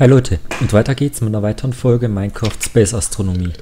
Hi Leute, und weiter geht's mit einer weiteren Folge Minecraft Space Astronomie.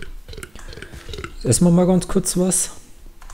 Erstmal mal ganz kurz was.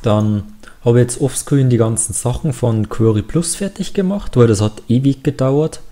Dann habe ich jetzt offscreen die ganzen Sachen von Query Plus fertig gemacht, weil das hat ewig gedauert.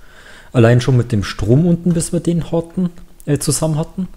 Allein schon mit dem Strom unten, bis wir den hatten, äh, zusammen hatten.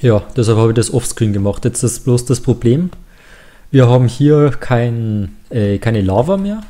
Ja, deshalb habe ich das offscreen gemacht. Jetzt ist bloß das Problem, wir haben hier kein, äh, keine Lava mehr,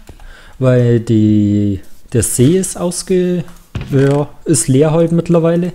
weil die, der See ist ausge ja, ist leer halt mittlerweile.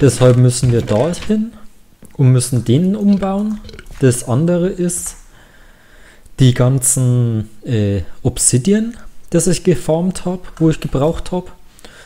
Deshalb müssen wir da hin und müssen den umbauen. Das andere ist die ganzen äh, Obsidian, das ich geformt habe, wo ich gebraucht habe.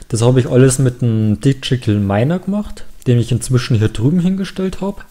Das habe ich alles mit einem Digital Miner gemacht, den ich inzwischen hier drüben hingestellt habe.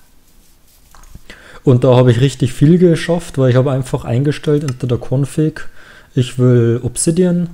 Und da habe ich richtig viel geschafft, weil ich habe einfach eingestellt unter der Config, ich will Obsidian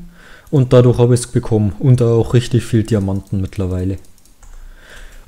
und dadurch habe ich es bekommen. Und auch richtig viel Diamanten mittlerweile.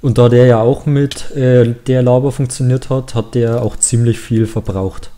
Und da der ja auch mit äh, der Lava funktioniert hat, hat der auch ziemlich viel verbraucht.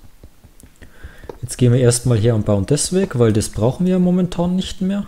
Jetzt gehen wir erstmal her und bauen das weg, weil das brauchen wir momentan nicht mehr.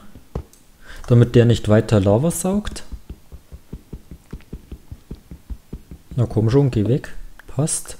Damit der nicht weiter Lava saugt. Na komm schon, geh weg. Passt.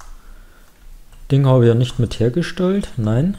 Ding habe ich ja nicht mit hergestellt. Nein.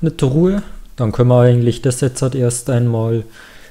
Eine Truhe. Dann können wir eigentlich das jetzt halt erst einmal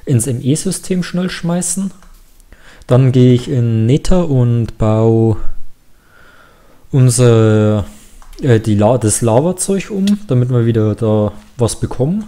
ins ME-System schnell schmeißen. Dann gehe ich in Nether und baue unser äh, die La das Lava-Zeug um, damit wir wieder da was bekommen.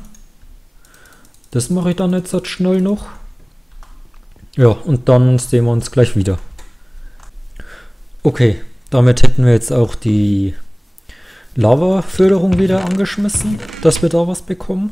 Das mache ich dann jetzt halt schnell noch. Ja, und dann sehen wir uns gleich wieder. Okay, damit hätten wir jetzt auch die Lava-Förderung wieder angeschmissen, dass wir da was bekommen.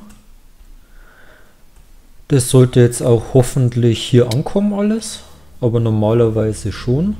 Das sollte jetzt auch hoffentlich hier ankommen alles, aber normalerweise schon.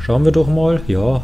Schauen wir doch mal. Ja,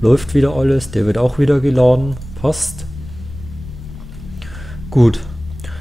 läuft wieder alles. Der wird auch wieder geladen. Passt. Gut.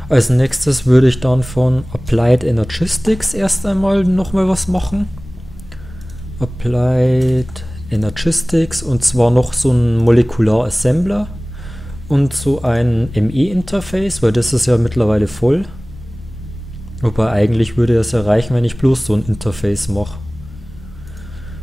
Als nächstes würde ich dann von Applied Energistics erst einmal nochmal was machen. Applied Energistics und zwar noch so ein Molekular Assembler und so ein ME-Interface, weil das ist ja mittlerweile voll. Wobei eigentlich würde es erreichen, wenn ich bloß so ein Interface mache.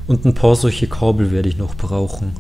Und ein paar solche Kabel werde ich noch brauchen.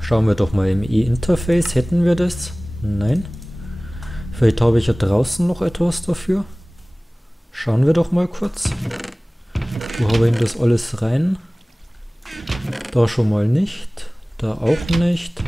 Schauen wir doch mal ME-Interface. Hätten wir das? Nein. Vielleicht habe ich ja draußen noch etwas dafür. Schauen wir doch mal kurz. Wo habe ich denn das alles rein? Da schon mal nicht. Da auch nicht.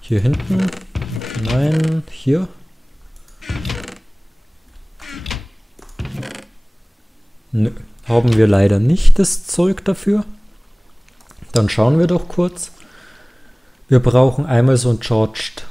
Hier hinten. Nein, hier. Nö, haben wir leider nicht das Zeug dafür. Dann schauen wir doch kurz. Wir brauchen einmal so ein Charged.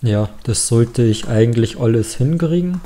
Ja, das sollte ich eigentlich alles hinkriegen.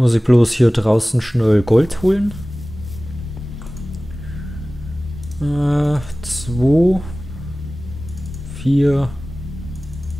Muss ich bloß hier draußen schnell Gold holen. Äh, zwei, vier,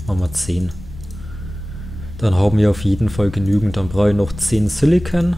machen wir zehn. Dann haben wir auf jeden Fall genügend. Dann brauche ich noch 10 Silicon.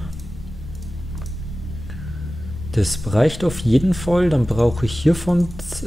Das reicht auf jeden Fall. Dann brauche ich hiervon 5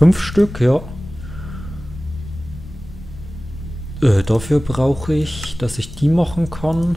äh, Stück, ja. Äh, dafür brauche ich, dass ich die machen kann.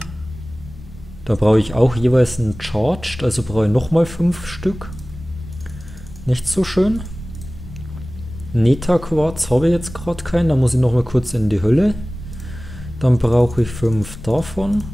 Da brauche ich auch jeweils einen Charged, also brauche ich nochmal fünf Stück. Nicht so schön. Neta-Quarz habe ich jetzt gerade keinen, da muss ich nochmal kurz in die Hölle. Dann brauche ich fünf davon.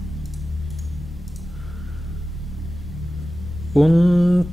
Und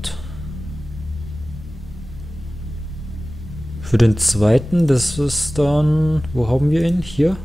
für den zweiten, das ist dann, wo haben wir ihn? Hier?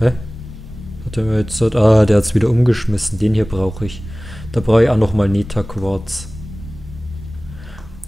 Hä? Hat er mir jetzt... Ah, der hat es wieder umgeschmissen. Den hier brauche ich. Da brauche ich auch nochmal Neta-Quarz.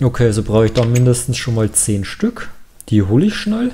Okay, also brauche ich da mindestens schon mal 10 Stück. Die hole ich schnell.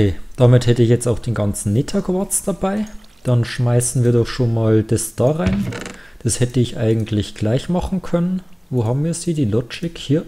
Okay, damit hätte ich jetzt auch den ganzen Netherquarz dabei. Dann schmeißen wir doch schon mal das da rein. Das hätte ich eigentlich gleich machen können. Wo haben wir sie? Die Logic hier.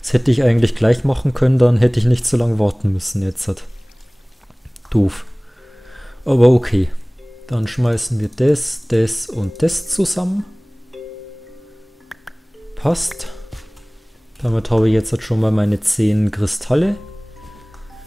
Das hätte ich eigentlich gleich machen können, dann hätte ich nicht so lange warten müssen jetzt. Doof. Aber okay. Dann schmeißen wir das, das und das zusammen. Passt. Damit habe ich jetzt schon mal meine 10 Kristalle.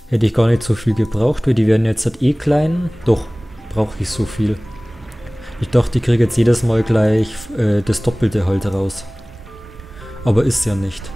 Hätte ich gar nicht so viel gebraucht, weil die werden jetzt halt eh klein. Doch, brauche ich so viel. Ich dachte, ich kriege jetzt jedes Mal gleich äh, das Doppelte halt raus. Aber ist ja nicht.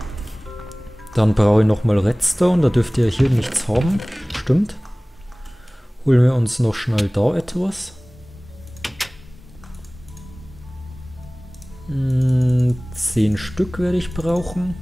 Dann brauche ich nochmal Redstone, da dürft ihr hier nichts haben. Stimmt. Holen wir uns noch schnell da etwas. Hm, 10 Stück werde ich brauchen.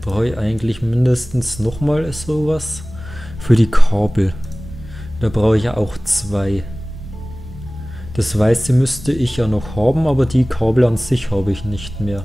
Brauche ich eigentlich mindestens nochmal sowas. Für die Kabel. Da brauche ich ja auch zwei. Das Weiße müsste ich ja noch haben, aber die Kabel an sich habe ich nicht mehr.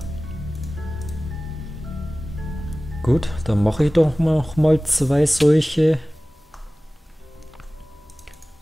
Gut, dann mache ich doch noch mal zwei solche.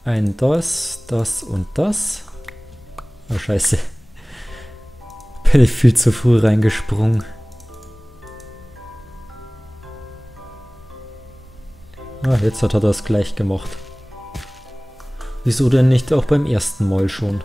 Ein das, das und das. Oh scheiße. Bin ich viel zu früh reingesprungen. Ah, jetzt hat er das gleich gemacht. Wieso denn nicht auch beim ersten Mal schon?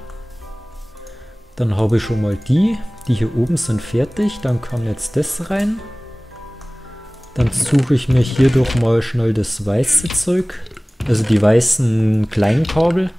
Dann habe ich schon mal die. Die hier oben sind fertig. Dann kann jetzt das rein. Dann suche ich mir hier doch mal schnell das weiße Zeug. Also die weißen Kleinkabel.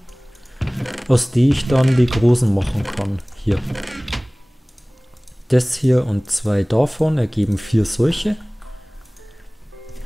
Aus die ich dann die großen machen kann. Hier. Das hier und zwei davon ergeben vier solche.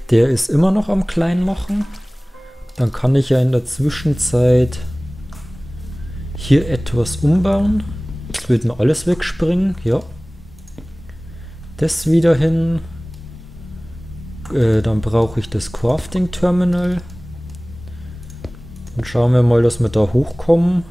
Der ist immer noch am klein machen. Dann kann ich ja in der Zwischenzeit hier etwas umbauen. Jetzt wird mir alles wegspringen. Ja. Das wieder hin. Äh, dann brauche ich das Crafting Terminal. Dann schauen wir mal, dass wir da hochkommen.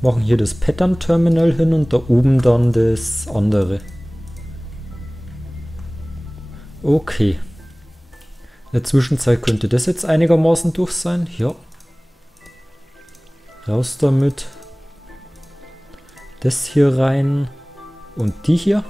Machen hier das Pattern Terminal hin und da oben dann das andere. Okay. In der Zwischenzeit könnte das jetzt einigermaßen durch sein. Ja. Raus damit. Das hier rein. Und die hier.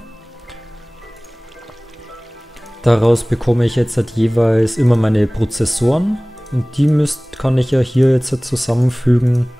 Daraus bekomme ich jetzt halt jeweils immer meine Prozessoren. Und die müsst, kann ich ja hier jetzt halt zusammenfügen.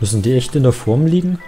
Müssen die echt in der Form liegen?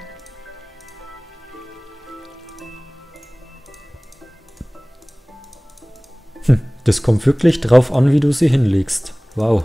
Das kommt wirklich drauf an, wie du sie hinlegst. Wow.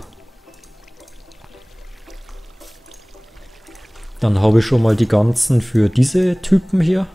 Dann habe ich schon mal die ganzen für diese Typen hier.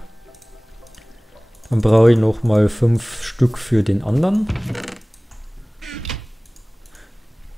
Dann brauche ich noch mal fünf Stück für den anderen.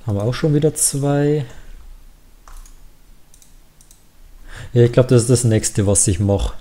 Haben wir auch schon wieder zwei. Ja, ich glaube, das ist das nächste, was ich mache.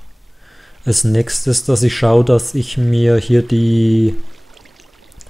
Als nächstes, dass ich schaue, dass ich mir hier die...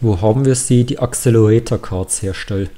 Wo haben wir sie? Die Accelerator Cards herstelle.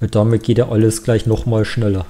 Weil damit geht ja alles gleich nochmal schneller.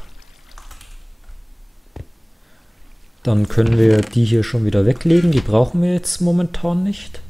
Dann können wir die hier schon wieder weglegen. Die brauchen wir jetzt momentan nicht.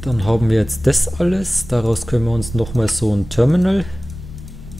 Dann haben wir jetzt das alles. Daraus können wir uns nochmal so ein Terminal.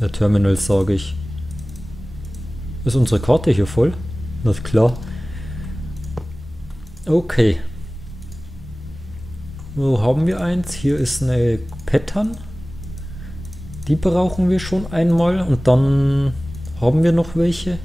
Ja, Terminal sage ich. Ist unsere Karte hier voll? Na klar. Okay. Wo haben wir eins? Hier ist eine Pattern. Die brauchen wir schon einmal und dann haben wir noch welche.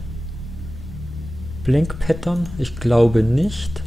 Blank Pattern? Ich glaube nicht.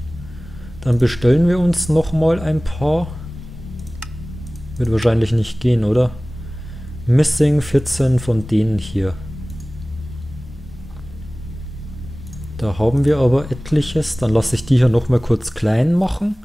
Dann bestellen wir uns nochmal ein paar. Wird wahrscheinlich nicht gehen, oder? Missing 14 von denen hier. Da haben wir aber etliches. Dann lasse ich die hier nochmal kurz klein machen.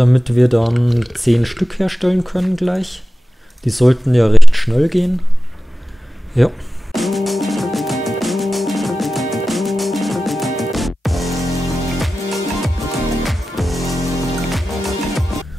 Damit wir dann 10 Stück herstellen können gleich. Die sollten ja recht schnell gehen. Ja.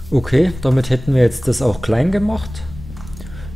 Okay, damit hätten wir jetzt das auch klein gemacht.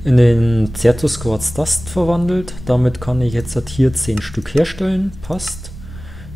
In den Certus Quartz Dust verwandelt. Damit kann ich jetzt halt hier 10 Stück herstellen. Passt.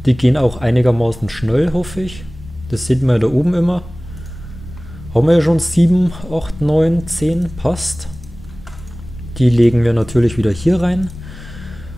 Die gehen auch einigermaßen schnell, hoffe ich. Das sieht man ja da oben immer. Haben wir ja schon 7, 8, 9, 10. Passt. Die legen wir natürlich wieder hier rein.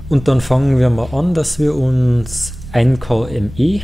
Und dann fangen wir mal an, dass wir uns ein KME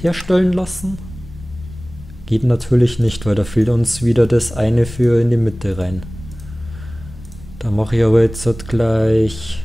herstellen lassen. Geht natürlich nicht, weil da fehlt uns wieder das eine für in die Mitte rein. Da mache ich aber jetzt halt gleich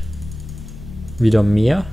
wieder mehr.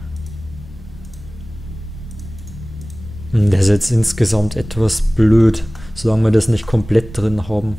Das ist jetzt insgesamt etwas blöd, solange wir das nicht komplett drin haben.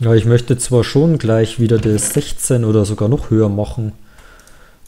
Ja, ich möchte zwar schon gleich wieder das 16 oder sogar noch höher machen.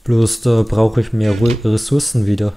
Bloß da brauche ich mehr Ressourcen wieder.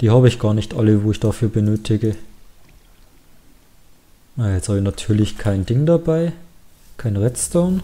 Die habe ich gar nicht alle, wo ich dafür benötige. Ah, jetzt habe ich natürlich kein Ding dabei. Kein Redstone.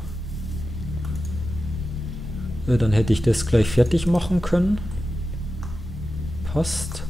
Ja, dann hätte ich das gleich fertig machen können. Passt.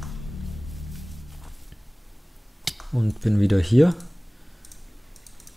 Und bin wieder hier.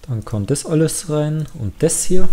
Dann kommt das alles rein und das hier.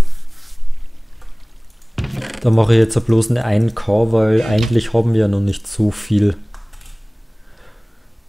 Da mache ich jetzt bloß eine 1K, weil eigentlich haben wir ja noch nicht so viel.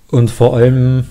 Und vor allem,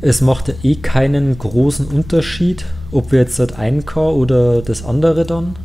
es macht ja eh keinen großen Unterschied, ob wir jetzt das 1K oder das andere dann.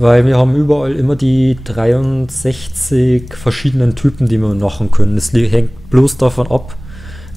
Weil wir haben überall immer die 63 verschiedenen Typen, die wir machen können. Es hängt bloß davon ab,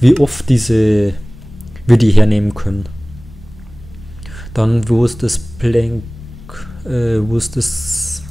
wie oft diese wir die hernehmen können. Dann, wo ist das Plank, äh, wo ist das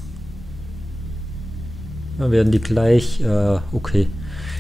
dann werden die gleich, äh, okay.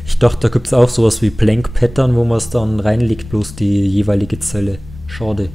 Ich dachte, da gibt es auch sowas wie Blank Pattern, wo man es dann reinlegt, bloß die jeweilige Zelle. Schade.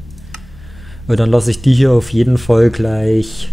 Weil dann lasse ich die hier auf jeden Fall gleich.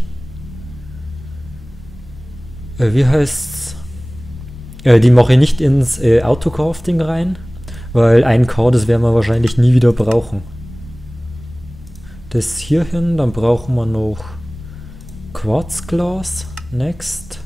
Äh, wie heißt's? Äh, die mache ich nicht ins äh, Autocrafting rein, weil ein K, das werden wir wahrscheinlich nie wieder brauchen. Das hierhin, dann brauchen wir noch Quarzglas. Next.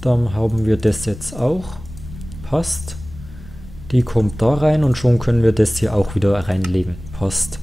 Dann haben wir das jetzt auch. Passt. Die kommt da rein und schon können wir das hier auch wieder reinlegen. Passt.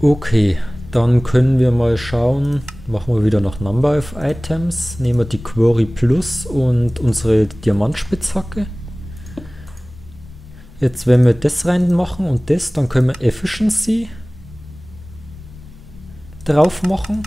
Okay, dann können wir mal schauen. Machen wir wieder noch Number of Items. Nehmen wir die Query Plus und unsere Diamantspitzhacke. Jetzt, wenn wir das reinmachen und das, dann können wir Efficiency drauf machen.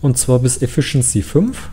Und zwar bis Efficiency 5.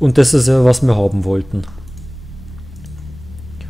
Und das ist ja, was wir haben wollten.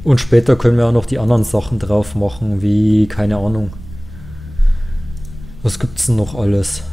Und später können wir auch noch die anderen Sachen drauf machen, wie, keine Ahnung. Was gibt es denn noch alles?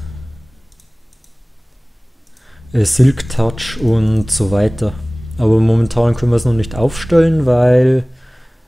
Äh, Silk Touch und so weiter. Aber momentan können wir es noch nicht aufstellen, weil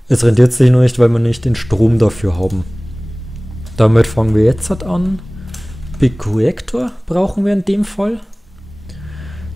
es rentiert sich noch nicht, weil wir nicht den Strom dafür haben. Damit fangen wir jetzt halt an. Big Reactor brauchen wir in dem Fall.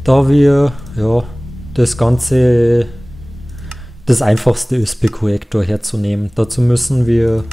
Da wir ja das Ganze das einfachste ist, Big Reactor herzunehmen. Dazu müssen wir.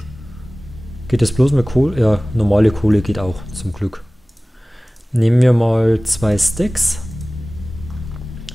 Geht es bloß mit Kohle? Ja, normale Kohle geht auch, zum Glück. Nehmen wir mal zwei Stacks.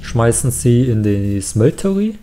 Schmeißen sie in die Smeltery.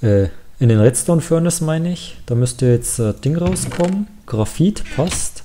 Äh, in den Redstone Furnace meine ich. Da müsste jetzt ein Ding rauskommen. Graphit passt.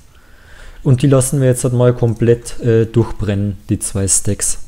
Und die lassen wir jetzt halt mal komplett äh, durchbrennen, die zwei Stacks.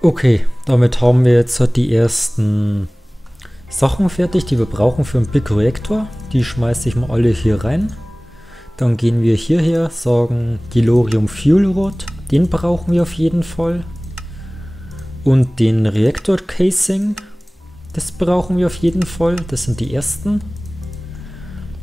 Okay, damit haben wir jetzt halt die ersten Sachen fertig, die wir brauchen für einen Big Reactor. Die schmeiße ich mal alle hier rein. Dann gehen wir hierher, sagen Gilorium Fuel Rod. Den brauchen wir auf jeden Fall. Und den Reactor Casing. Das brauchen wir auf jeden Fall. Das sind die ersten.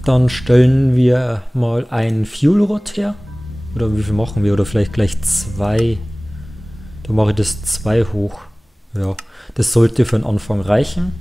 Dann stellen wir mal ein Fuel Rod her. Oder wie viel machen wir? Oder vielleicht gleich zwei. Da mache ich das zwei hoch. Ja, das sollte für den Anfang reichen.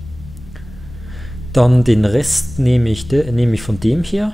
Dann den Rest nehme ich, de, nehme ich von dem hier.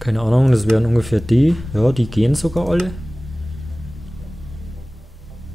Keine Ahnung, das wären ungefähr die. Ja, die gehen sogar alle.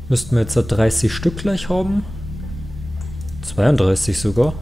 Müssten wir jetzt 30 Stück gleich haben. 32 sogar.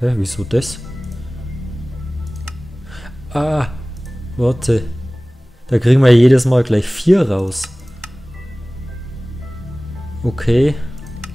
Hä, wieso das? Ah, Warte. Da kriegen wir jedes Mal gleich 4 raus. Okay.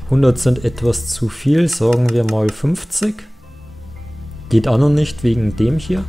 100 sind etwas zu viel. Sagen wir mal 50. Geht auch noch nicht wegen dem hier.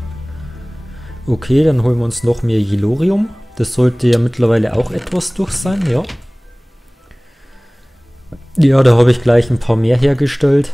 Okay, dann holen wir uns noch mehr Hilorium. Das sollte ja mittlerweile auch etwas durch sein, ja. Ja, da habe ich gleich ein paar mehr hergestellt.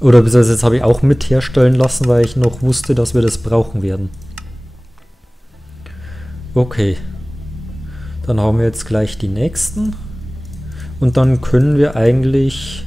Oder beziehungsweise jetzt habe ich auch mit herstellen lassen, weil ich noch wusste, dass wir das brauchen werden. Okay. Dann haben wir jetzt gleich die nächsten. Und dann können wir eigentlich...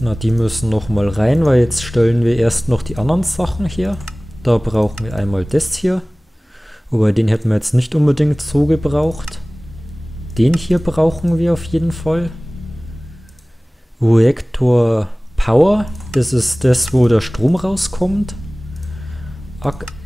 Na, die müssen noch mal rein, weil jetzt stellen wir erst noch die anderen Sachen her. Da brauchen wir einmal das hier. Wobei den hätten wir jetzt nicht unbedingt so gebraucht. Den hier brauchen wir auf jeden Fall. Reaktor Power, das ist das, wo der Strom rauskommt.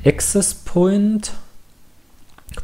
Access Point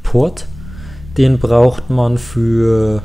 Port, den braucht man für,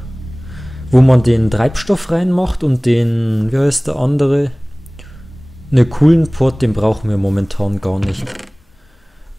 wo man den Treibstoff reinmacht und den, wie heißt der andere? Ne, coolen Port, den brauchen wir momentan gar nicht.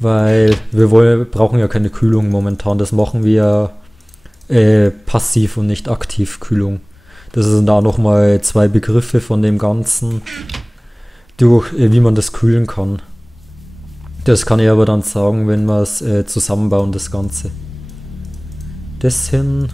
Weil wir wollen, brauchen ja keine Kühlung momentan, das machen wir äh, passiv und nicht aktiv Kühlung. Das sind da nochmal zwei Begriffe von dem Ganzen, durch, äh, wie man das kühlen kann. Das kann ich aber dann sagen, wenn wir es äh, zusammenbauen, das Ganze. Das hin.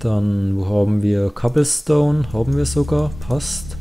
Dann, wo haben wir Cobblestone? Haben wir sogar, passt.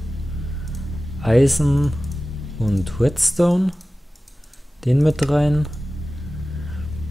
Eisen und Redstone. Den mit rein.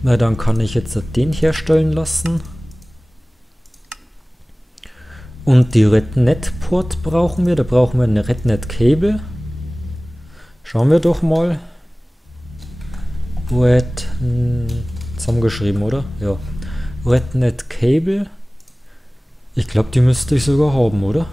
Na, dann kann ich jetzt den herstellen lassen. Und die RedNet-Port brauchen wir. Da brauchen wir eine RedNet-Cable. Schauen wir doch mal. Red... Zusammengeschrieben, oder? Ja. RedNet-Cable. Ich glaube, die müsste ich sogar haben, oder?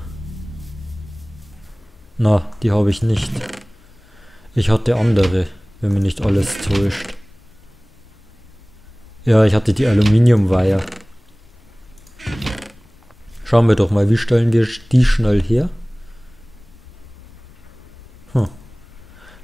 Na, die habe ich nicht. Ich hatte andere, wenn mich nicht alles täuscht. Ja, ich hatte die Aluminiumweier. Schauen wir doch mal, wie stellen wir die schnell her? Hm.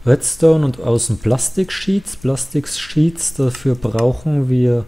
Redstone und außen Plastik-Sheets. Plastik-Sheets, dafür brauchen wir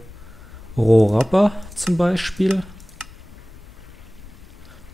Rohrrubber zum Beispiel.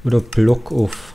Oder Block of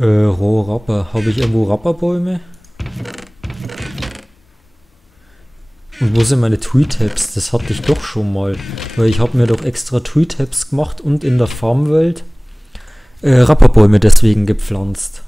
äh, Rohrrubber. Habe ich irgendwo Rubberbäume? Und wo sind meine Tweetabs? Das hatte ich doch schon mal. Weil ich habe mir doch extra Tweetabs gemacht und in der Farmwelt äh, Rapperbäume deswegen gepflanzt.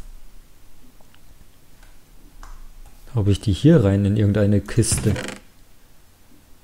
Habe ich die hier rein in irgendeine Kiste?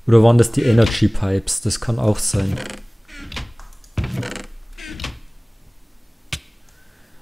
Oder waren das die Energy Pipes? Das kann auch sein.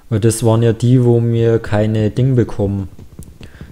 Weil das waren ja die, wo wir keine Ding bekommen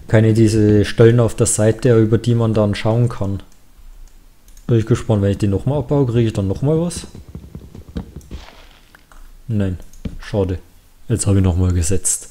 keine diese Stellen auf der Seite, über die man dann schauen kann. Bin ich gespannt, wenn ich die nochmal abbaue, kriege ich dann nochmal was? Nein, schade. Jetzt habe ich nochmal gesetzt.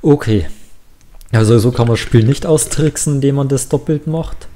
Okay. Also so kann man das Spiel nicht austricksen, indem man das doppelt macht.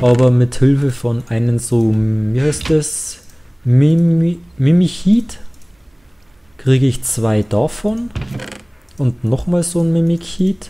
Aber mit Hilfe von einem so, wie heißt das? Mimi Mimichit kriege ich zwei davon. Und nochmal so ein Mimichit.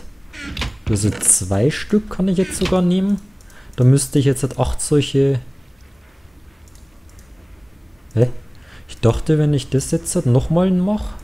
Also zwei Stück kann ich jetzt sogar nehmen. Da müsste ich jetzt halt acht solche... Hä? Ich dachte, wenn ich das jetzt halt nochmal mache...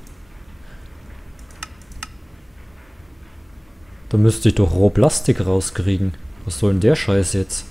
Da müsste ich doch Rohplastik rauskriegen. Was soll denn der Scheiß jetzt?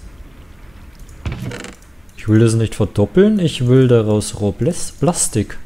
Ich will das nicht verdoppeln, ich will daraus Rohplastik.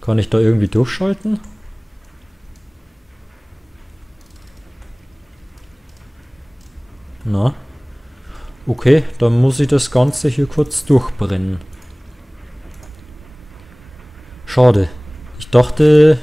Kann ich da irgendwie durchschalten? Na? Okay, dann muss ich das Ganze hier kurz durchbrennen. Schade. Ich dachte...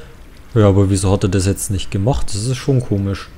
Ja, aber wieso hat er das jetzt nicht gemacht? Das ist schon komisch.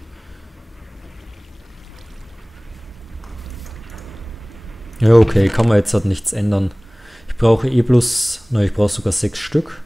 Ja, okay, kann man jetzt halt nichts ändern. Ich brauche eh bloß... Na, ich brauche sogar sechs Stück.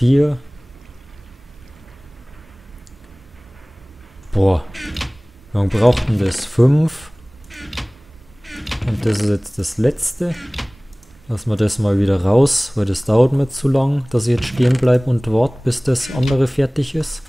Vier. Boah. Wie lange brauchten das? Fünf. Und das ist jetzt das letzte. Lassen wir das mal wieder raus, weil das dauert mir zu lang, dass ich jetzt stehen bleibe und warte, bis das andere fertig ist.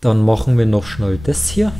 Dann machen wir noch schnell das hier.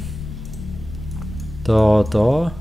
Da, da.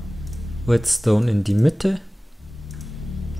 Redstone in die Mitte.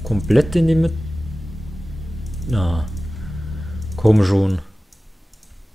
Komplett in die Mitte. Na, komm schon.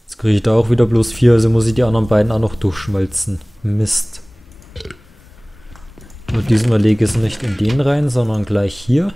Jetzt kriege ich da auch wieder bloß vier, also muss ich die anderen beiden auch noch durchschmelzen. Mist. Nur diesmal lege ich es nicht in den rein, sondern gleich hier.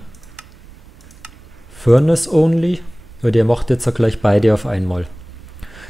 Furnace only, weil der macht jetzt auch gleich beide auf einmal.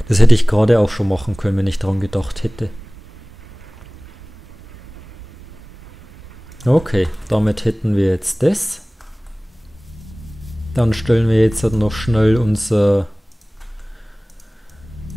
Das hätte ich gerade auch schon machen können, wenn ich dran gedacht hätte. Okay, damit hätten wir jetzt das. Dann stellen wir jetzt halt noch schnell unser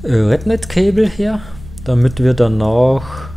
äh, Rednet-Cable her, damit wir danach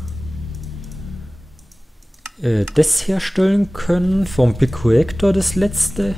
äh, das herstellen können vom Big Reactor das letzte.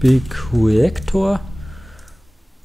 Big Reactor.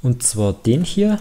Und zwar den hier.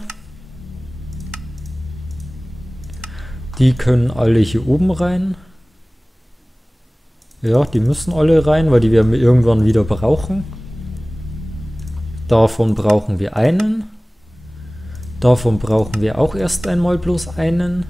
Die können alle hier oben rein. Ja, die müssen alle rein, weil die werden wir irgendwann wieder brauchen. Davon brauchen wir einen. Davon brauchen wir auch erst einmal bloß einen.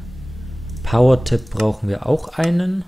Power Tap brauchen wir auch einen.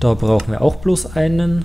Da brauchen wir auch bloß einen.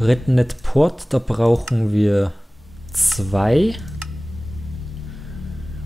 Rednet Port, da brauchen wir zwei.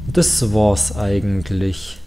Und das war's eigentlich.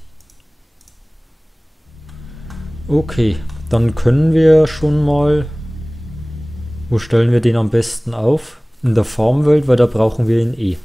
Okay, dann können wir schon mal... Wo stellen wir den am besten auf? In der Farmwelt, weil da brauchen wir ihn eh.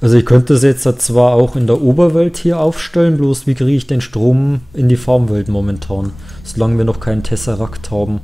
Also ich könnte es jetzt zwar auch in der Oberwelt hier aufstellen, bloß wie kriege ich den Strom in die Farmwelt momentan, solange wir noch keinen Tesseract haben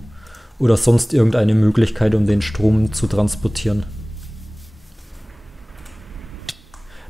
oder sonst irgendeine Möglichkeit, um den Strom zu transportieren.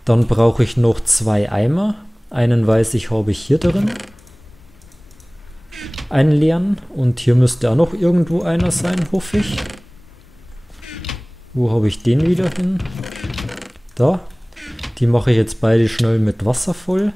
Dann brauche ich noch zwei Eimer. Einen weiß ich habe ich hier drin. Einen leeren. Und hier müsste auch noch irgendwo einer sein, hoffe ich. Wo habe ich den wieder hin? Da. Die mache ich jetzt beide schnell mit Wasser voll.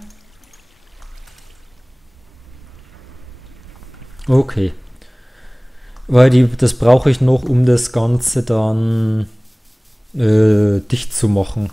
Okay. Weil die, das brauche ich noch, um das Ganze dann äh, dicht zu machen.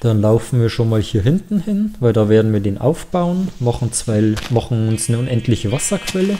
Dann laufen wir schon mal hier hinten hin, weil da werden wir den aufbauen, machen, zwei, machen uns eine unendliche Wasserquelle.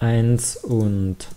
Eins und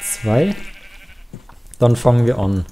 zwei. Dann fangen wir an.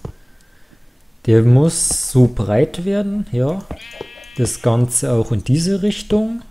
Der muss so breit werden, ja. Das Ganze auch in diese Richtung.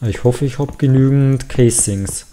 Ich hoffe, ich habe genügend Casings,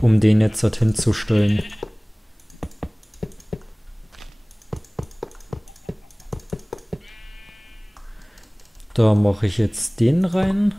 um den jetzt dorthin zu Da mache ich jetzt den rein.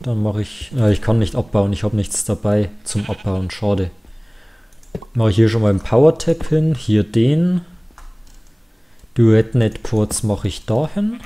Dann mache ich... Ja, ich kann nicht abbauen, ich habe nichts dabei zum Abbauen, schade. Mache ich hier schon mal einen Power Tab hin, hier den. Duetnet Ports mache ich dahin.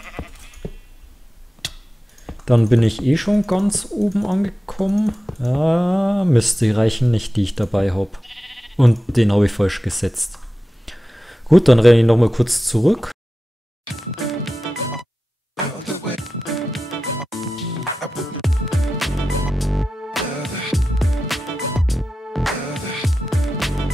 Dann bin ich eh schon ganz oben angekommen. Ah, müsste reichen nicht, die ich dabei habe. Und den habe ich falsch gesetzt. Gut, dann renne ich nochmal kurz zurück.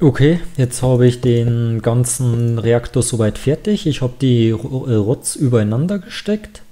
Okay, jetzt habe ich den ganzen Reaktor soweit fertig. Ich habe die äh, Rots übereinander gesteckt.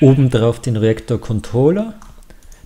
Oben drauf den Reaktor-Controller.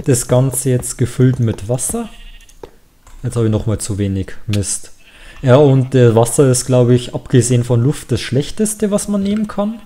Das Ganze jetzt gefüllt mit Wasser. Jetzt habe ich nochmal zu wenig. Mist. Ja, und der Wasser ist, glaube ich, abgesehen von Luft das schlechteste, was man nehmen kann.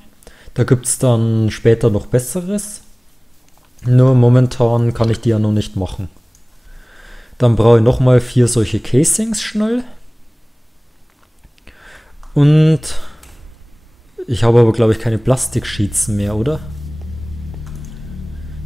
Da gibt es dann später noch besseres. Nur momentan kann ich die ja noch nicht machen. Dann brauche ich nochmal vier solche Casings schnell. Und ich habe aber, glaube ich, keine Plastiksheets mehr, oder?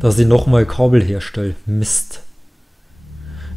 Dass ich nochmal Kabel herstelle. Mist.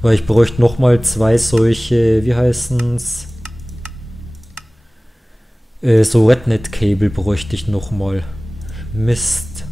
Weil ich bräuchte nochmal zwei solche, wie heißen es? Äh, so Rednet-Cable bräuchte ich nochmal. Mist.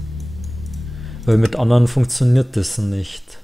Weil mit anderen funktioniert das nicht.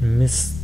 Mist.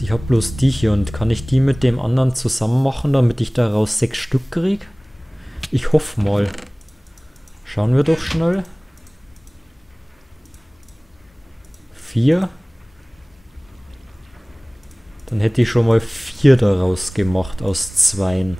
Ich habe bloß die hier und kann ich die mit dem anderen zusammen machen, damit ich daraus sechs Stück kriege? Ich hoffe mal. Schauen wir doch schnell. Vier. Dann hätte ich schon mal vier daraus gemacht aus zweien.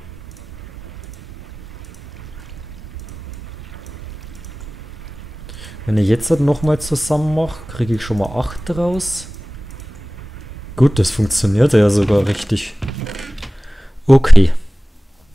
Wenn ich jetzt halt nochmal zusammen mache, kriege ich schon mal 8 raus. Gut, das funktioniert ja sogar richtig. Okay.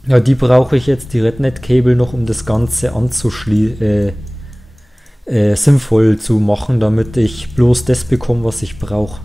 Ja, die brauche ich jetzt, die Rednet-Cable noch, um das Ganze anzuschließen, äh, äh, sinnvoll zu machen, damit ich bloß das bekomme, was ich brauche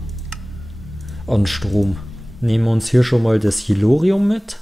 an Strom. Nehmen wir uns hier schon mal das Hilorium mit.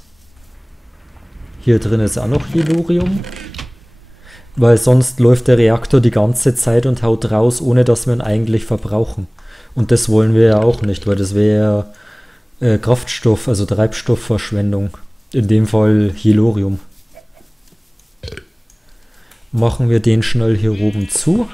Hier drin ist auch noch Hilorium. Weil sonst läuft der Reaktor die ganze Zeit und haut raus, ohne dass wir ihn eigentlich verbrauchen. Und das wollen wir ja auch nicht, weil das wäre äh, Kraftstoff, also Treibstoffverschwendung. In dem Fall Hilorium. Machen wir den schnell hier oben zu.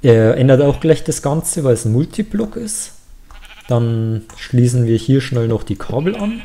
Er ändert auch gleich das Ganze, weil es ein Multiblock ist. Dann schließen wir hier schnell noch die Kabel an.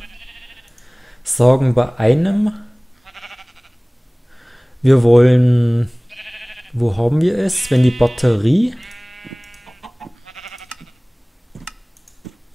Sagen bei einem, wir wollen, wo haben wir es? Wenn die Batterie,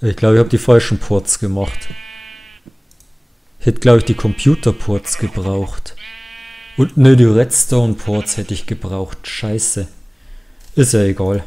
ich glaube, ich habe die falschen Ports gemacht. Ich hätte, glaube ich, die Computer-Ports gebraucht. Und ne, die Redstone-Ports hätte ich gebraucht. Scheiße. Ist ja egal.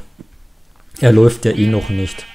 Er läuft ja eh noch nicht.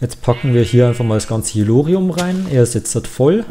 Jetzt packen wir hier einfach mal das ganze Hilorium rein. Er ist jetzt voll.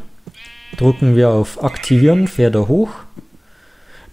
Drücken wir auf Aktivieren, fährt er hoch.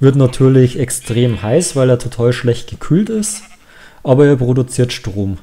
Wird natürlich extrem heiß, weil er total schlecht gekühlt ist. Aber er produziert Strom.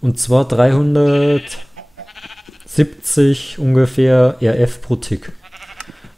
Und zwar 370 ungefähr RF pro Tick.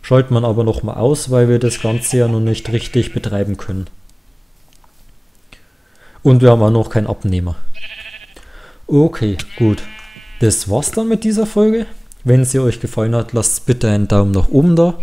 Schalten man aber nochmal aus, weil wir das Ganze ja noch nicht richtig betreiben können. Und wir haben auch noch keinen Abnehmer. Okay, gut. Das war's dann mit dieser Folge. Wenn sie euch gefallen hat, lasst bitte einen Daumen nach oben da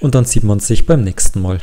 und dann sieht man sich beim nächsten Mal.